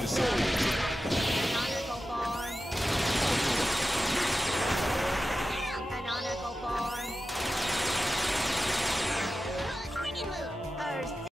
the disoriented.